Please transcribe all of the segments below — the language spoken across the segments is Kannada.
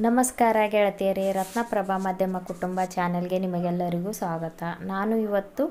ನಮಸ್ಕಾರ ಗೆಳತಿಯರೇ, ರತ್ನಪ್ರಭಾ ಮಾಧ್ಯಮ ಕುಟುಂಬ ಚಾನೆಲ್ಗೆ ನಿಮಗೆಲ್ಲರಿಗೂ ಸ್ವಾಗತ. ನಾನು ಇವತ್ತು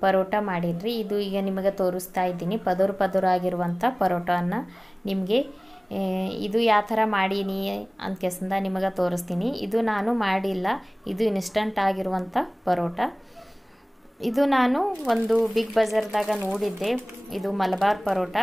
ಪರೋಟ ಮಾಡೀನಿ ಇದು ಈಗ ನಿಮಗೆ ತೋರಿಸ್ತಾ ಇದ್ದೀನಿ. ಪದರು ಪದುರಾಗಿರುವಂಥ ಪರೋಟವನ್ನು ನಿಮಗೆ ಇದು ಯಾವ ಥರ ಮಾಡೀನಿ ಅಂದ್ಕೆಸಂದ ನಿಮಗೆ ತೋರಿಸ್ತೀನಿ. ಇದು ನಾನು ಮಾಡಿಲ್ಲ. ಇದು ಇನ್ಸ್ಟಂಟ್ ಆಗಿರುವಂಥ ಪರೋಟ. ಇದು ನಾನು ಒಂದು ಬಿಗ್ ಬಜಾರ್ದಾಗ ನೋಡಿದ್ದೆ. ಇದು ಮಲಬಾರ್ ಪರೋಟ.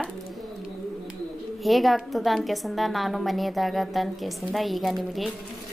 ಹೇಗಾಗ್ತದ ಅಂತ ಕೇಸಿಂದ ನಾನು ಮನೆಯದಾಗ ತಂದು ಕೇಸಿಂದ ಈಗ ನಿಮಗೆ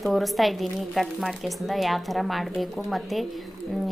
ತೋರಿಸ್ತಾ ಇದ್ದೀನಿ ಕಟ್ ಮಾಡಿ ಕೇಸಿಂದ ಯಾವ ಥರ ಮಾಡಬೇಕು ಮತ್ತು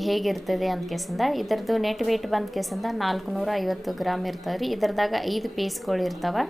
ಹೇಗಿರ್ತದೆ ಅಂತ ಕೇಸಿಂದ. ಇದ್ರದ್ದು ನೆಟ್ ವೇಟ್ ಬಂದ ಕೇಸಿಂದ ನಾಲ್ಕುನೂರ ಐವತ್ತು ಗ್ರಾಮ್ ಇರ್ತವೆ ರೀ. ಇದ್ರದಾಗ ಐದು ಪೀಸ್ಗಳು ಇರ್ತಾವೆ.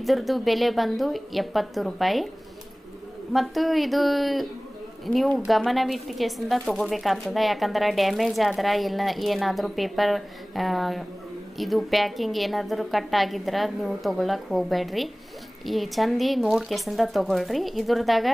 ಇದ್ರದ್ದು ಬೆಲೆ ಬಂದು ಎಪ್ಪತ್ತು ರೂಪಾಯಿ. ಮತ್ತು ಇದು ನೀವು ಗಮನವಿಟ್ಟು ಕೇಸಿಂದ ತೊಗೋಬೇಕಾಗ್ತದೆ. ಯಾಕಂದ್ರೆ ಡ್ಯಾಮೇಜ್ ಆದ್ರೆ ಇಲ್ಲ ಏನಾದರೂ ಪೇಪರ್ ಇದು ಪ್ಯಾಕಿಂಗ್ ಏನಾದರೂ ಕಟ್ ಆಗಿದ್ರೆ ನೀವು ತೊಗೊಳಕ್ಕೆ ಹೋಗಬೇಡ್ರಿ. ಈ ಚಂದಿ ನೋಡಿ ಕೆಸಿಂದ ತೊಗೊಳ್ರಿ. ಇದ್ರದಾಗ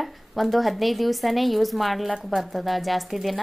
ಒಂದು ಹದಿನೈದು ದಿವಸನೇ ಯೂಸ್ ಮಾಡ್ಲಕ್ಕೆ ಬರ್ತದೆ ಜಾಸ್ತಿ ದಿನ.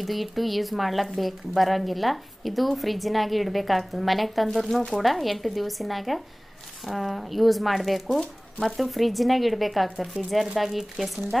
ಇದು ಇಟ್ಟು ಯೂಸ್ ಮಾಡ್ಲಕ್ಕೆ ಬೇಕು ಬರೋಂಗಿಲ್ಲ. ಇದು ಫ್ರಿಜ್ನಾಗೆ ಇಡಬೇಕಾಗ್ತದೆ. ಮನೆಗೆ ತಂದ್ರೂ ಕೂಡ ಎಂಟು ದಿವಸಿನಾಗ ಯೂಸ್ ಮಾಡಬೇಕು. ಮತ್ತು ಫ್ರಿಜ್ನಾಗ ಇಡಬೇಕಾಗ್ತದೆ. ಫ್ರಿಜರ್ದಾಗ ಇಟ್ಟು ಕೇಸಿಂದ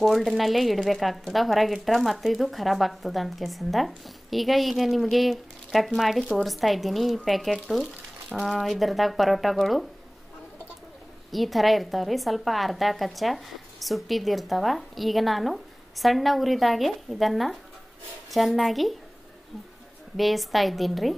ಕೋಲ್ಡ್ನಲ್ಲೇ ಇಡಬೇಕಾಗ್ತದೆ. ಹೊರಗಿಟ್ರೆ ಮತ್ತು ಇದು ಖರಾಬ್ ಆಗ್ತದೆ ಅಂತ ಕೇಸಿಂದ. ಈಗ ಈಗ ನಿಮಗೆ ಕಟ್ ಮಾಡಿ ತೋರಿಸ್ತಾ ಇದ್ದೀನಿ. ಈ ಪ್ಯಾಕೆಟು ಇದ್ರದಾಗ ಪರೋಟಗಳು ಈ ಥರ ಇರ್ತಾವೆ ರೀ ಸ್ವಲ್ಪ ಅರ್ಧ ಕಚ್ಚ ಸುಟ್ಟಿದ್ದಿರ್ತಾವ ಈಗ ನಾನು ಸಣ್ಣ ಉರಿದಾಗೆ ಇದನ್ನು ಚೆನ್ನಾಗಿ ಬೇಯಿಸ್ತಾ ಇದ್ದೀನಿ ರೀ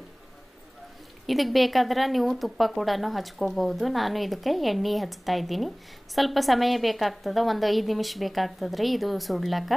ಇದಕ್ಕೆ ಬೇಕಾದ್ರೆ ನೀವು ತುಪ್ಪ ಕೂಡ ಹಚ್ಕೋಬಹುದು ನಾನು ಇದಕ್ಕೆ ಎಣ್ಣೆ ಹಚ್ತಾ ಇದ್ದೀನಿ. ಸ್ವಲ್ಪ ಸಮಯ ಬೇಕಾಗ್ತದೆ. ಒಂದು ಐದು ನಿಮಿಷ ಬೇಕಾಗ್ತದ್ರಿ. ಇದು ಸುಡ್ಲಕ್ಕ.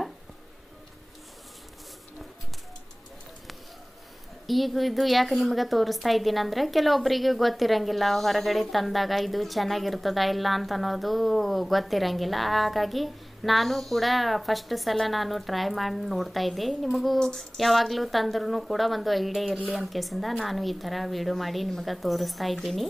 ಈಗ ಇದು ಯಾಕೆ ನಿಮಗೆ ತೋರಿಸ್ತಾ ಇದ್ದೀನಿ ಅಂದರೆ ಕೆಲವೊಬ್ಬರಿಗೆ ಗೊತ್ತಿರಂಗಿಲ್ಲ, ಹೊರಗಡೆ ತಂದಾಗ ಇದು ಚೆನ್ನಾಗಿರ್ತದ ಇಲ್ಲ ಅಂತ ಅನ್ನೋದು ಗೊತ್ತಿರಂಗಿಲ್ಲ. ಹಾಗಾಗಿ ನಾನು ಕೂಡ ಫಸ್ಟ್ ಸಲ ನಾನು ಟ್ರೈ ಮಾಡಿ ನೋಡ್ತಾ ಇದ್ದೆ. ನಿಮಗೂ ಯಾವಾಗಲೂ ತಂದ್ರೂ ಕೂಡ ಒಂದು ಐಡಿಯಾ ಇರಲಿ ಅಂತ ಕೇಸಿಂದ ನಾನು ಈ ಥರ ವಿಡಿಯೋ ಮಾಡಿ ನಿಮಗೆ ತೋರಿಸ್ತಾ ಇದ್ದೀನಿ.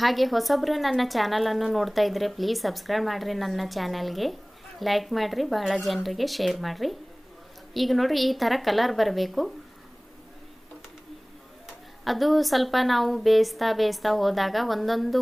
ಹಾಗೆ ಹೊಸೊಬ್ಬರು ನನ್ನ ಚಾನಲನ್ನು ನೋಡ್ತಾ ಇದ್ದರೆ ಪ್ಲೀಸ್ ಸಬ್ಸ್ಕ್ರೈಬ್ ಮಾಡಿರಿ ನನ್ನ ಚಾನಲ್ಗೆ ಲೈಕ್ ಮಾಡಿರಿ, ಬಹಳ ಜನರಿಗೆ ಶೇರ್ ಮಾಡಿರಿ. ಈಗ ನೋಡಿ ಈ ಥರ ಕಲರ್ ಬರಬೇಕು. ಅದು ಸ್ವಲ್ಪ ನಾವು ಬೇಯಿಸ್ತಾ ಬೇಯಿಸ್ತಾ ಹೋದಾಗ ಒಂದೊಂದು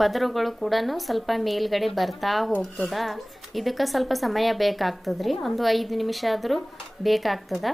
ಪದರುಗಳು ಕೂಡ ಸ್ವಲ್ಪ ಮೇಲ್ಗಡೆ ಬರ್ತಾ ಹೋಗ್ತದ. ಇದಕ್ಕೆ ಸ್ವಲ್ಪ ಸಮಯ ಬೇಕಾಗ್ತದ್ರಿ. ಒಂದು ಐದು ನಿಮಿಷ ಆದರೂ ಬೇಕಾಗ್ತದ.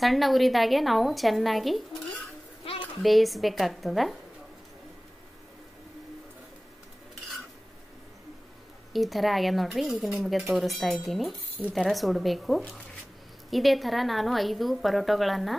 ಸಣ್ಣ ಉರಿದಾಗೆ ನಾವು ಚೆನ್ನಾಗಿ ಬೇಯಿಸ್ಬೇಕಾಗ್ತದ. ಈ ಥರ ಆಗ್ಯದ ನೋಡ್ರಿ. ಈಗ ನಿಮಗೆ ತೋರಿಸ್ತಾ ಇದ್ದೀನಿ. ಈ ಥರ ಸುಡಬೇಕು. ಇದೇ ಥರ ನಾನು ಐದು ಪರೋಟೋಗಳನ್ನು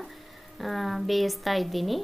ಬೇಯಿಸ್ತಾ ಇದ್ದೀನಿ.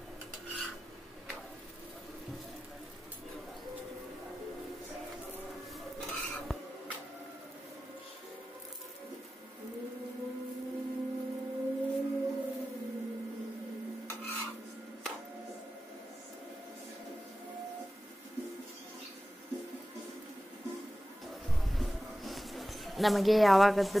ನಮಗೆ ಯಾವಾಗದ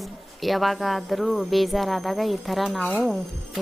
ಯಾವಾಗಾದರೂ ಬೇಜಾರಾದಾಗ ಈ ಥರ ನಾವು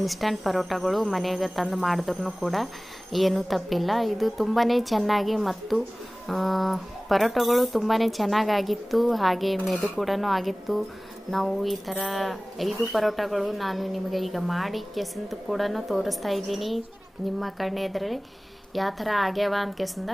ಇನ್ಸ್ಟಂಟ್ ಪರೋಟಗಳು ಮನೆಗೆ ತಂದು ಮಾಡಿದ್ರೂ ಕೂಡ ಏನೂ ತಪ್ಪಿಲ್ಲ. ಇದು ತುಂಬಾ ಚೆನ್ನಾಗಿ ಮತ್ತು ಪರೋಟಗಳು ತುಂಬಾ ಚೆನ್ನಾಗಾಗಿತ್ತು, ಹಾಗೆ ಮೆದು ಕೂಡ ಆಗಿತ್ತು. ನಾವು ಈ ಥರ ಐದು ಪರೋಟಗಳು ನಾನು ನಿಮಗೆ ಈಗ ಮಾಡಿ ಕೆಸಂತ ಕೂಡ ತೋರಿಸ್ತಾ ಇದ್ದೀನಿ. ನಿಮ್ಮ ಕಣ್ಣೆದರಲ್ಲಿ ಯಾವ ಥರ ಆಗ್ಯಾವ ಅಂತ ಕೆಸಂದ.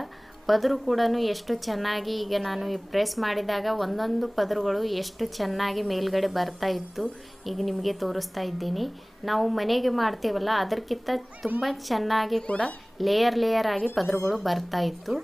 ಪದರು ಕೂಡ ಎಷ್ಟು ಚೆನ್ನಾಗಿ ಈಗ ನಾನು ಪ್ರೆಸ್ ಮಾಡಿದಾಗ ಒಂದೊಂದು ಪದರುಗಳು ಎಷ್ಟು ಚೆನ್ನಾಗಿ ಮೇಲ್ಗಡೆ ಬರ್ತಾ ಇತ್ತು ಈಗ ನಿಮಗೆ ತೋರಿಸ್ತಾ ಇದ್ದೀನಿ. ನಾವು ಮನೆಗೆ ಮಾಡ್ತೀವಲ್ಲ, ಅದಕ್ಕಿಂತ ತುಂಬ ಚೆನ್ನಾಗಿ ಕೂಡ ಲೇಯರ್ ಲೇಯರ್ ಆಗಿ ಪದರುಗಳು ಬರ್ತಾ ಇತ್ತು.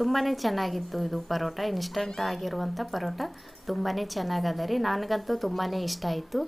ತುಂಬಾ ಚೆನ್ನಾಗಿತ್ತು ಇದು ಪರೋಟ ಇನ್ಸ್ಟಂಟ್ ಆಗಿರುವಂಥ ಪರೋಟ ತುಂಬಾ ಚೆನ್ನಾಗದ ರೀ, ನನಗಂತೂ ತುಂಬಾ ಇಷ್ಟ ಆಯಿತು.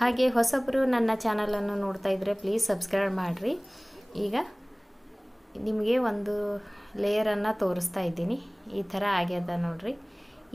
ಹಾಗೆ ಹೊಸಬರು ನನ್ನ ಚಾನಲನ್ನು ನೋಡ್ತಾ ಇದ್ದರೆ ಪ್ಲೀಸ್ ಸಬ್ಸ್ಕ್ರೈಬ್ ಮಾಡಿರಿ. ಈಗ ನಿಮಗೆ ಒಂದು ಲೇಯರನ್ನು ತೋರಿಸ್ತಾ ಇದ್ದೀನಿ. ಈ ಥರ ಆಗ್ಯದ ನೋಡಿರಿ.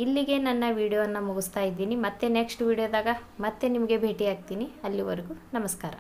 ಇಲ್ಲಿಗೆ ನನ್ನ ವಿಡಿಯೋನ ಮುಗಿಸ್ತಾ ಇದ್ದೀನಿ. ಮತ್ತೆ ನೆಕ್ಸ್ಟ್ ವಿಡಿಯೋದಾಗ ಮತ್ತೆ ನಿಮಗೆ ಭೇಟಿ ಆಗ್ತೀನಿ ಅಲ್ಲಿವರೆಗೂ ನಮಸ್ಕಾರ.